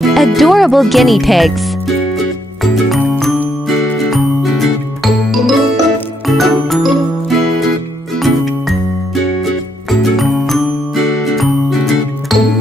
Adorable guinea pigs.